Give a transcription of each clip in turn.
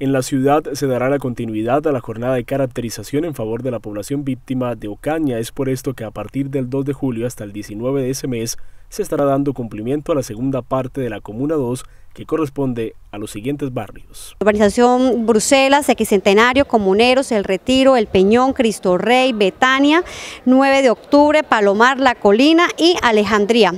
En la ciudad se dará la continuidad a la jornada de caracterización en favor de la población víctima de Ocaña. Es por esto que a partir del 2 de julio hasta el 19 de ese mes se estará dando cumplimiento a la segunda parte de la Comuna 2 que corresponde a los siguientes barrios. Urbanización Bruselas, Equicentenario, Comuneros, El Retiro, El Peñón, Cristo Rey, Betania, 9 de octubre, Palomar, La Colina y Alejandría.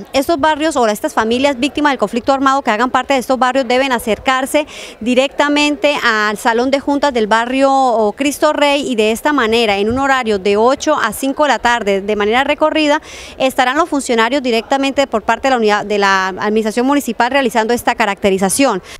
Estos barrios o estas familias víctimas del conflicto armado que hagan parte de estos barrios deben acercarse directamente al salón de juntas del barrio Cristo Rey y de esta manera, en un horario de 8 a 5 de la tarde, de manera recorrida, estarán los funcionarios directamente por parte de la unidad de la administración municipal realizando esta característica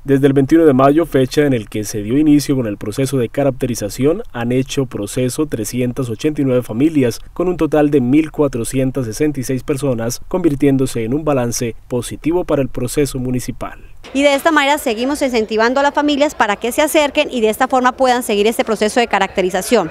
desde el 21 de mayo, fecha en el que se dio inicio con el proceso de caracterización, han hecho proceso 389 familias, con un total de 1.466 personas, convirtiéndose en un balance positivo para el proceso municipal. Y de esta manera seguimos incentivando a las familias para que se acerquen y de esta forma puedan seguir este proceso de caracterización.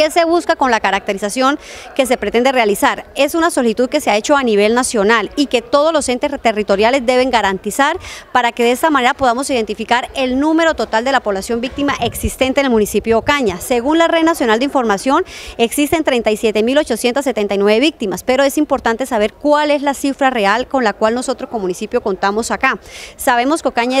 ¿Qué se busca con la caracterización que se pretende realizar? Es una solicitud que se ha hecho a nivel nacional y que todos los entes territoriales deben garantizar para que de esta manera podamos identificar el número total de la población víctima existente en el municipio de Ocaña. Según la Red Nacional de Información, existen 37.879 víctimas, pero es importante saber cuál es la cifra real con la cual nosotros como municipio contamos acá. Sabemos que Ocaña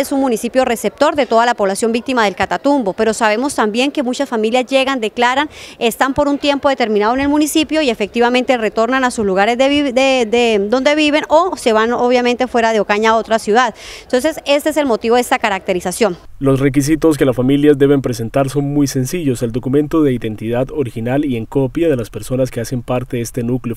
es un municipio receptor de toda la población víctima del Catatumbo, pero sabemos también que muchas familias llegan, declaran, están por un tiempo determinado en el municipio y efectivamente retornan a sus lugares de, donde viven o se van obviamente fuera de Ocaña a otra ciudad. Entonces, este es el motivo de esta caracterización. Los requisitos que las familias deben presentar son muy sencillos, el documento de identidad original y en copia de las personas que hacen parte de este núcleo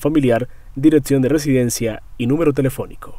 familiar, dirección de residencia y número telefónico.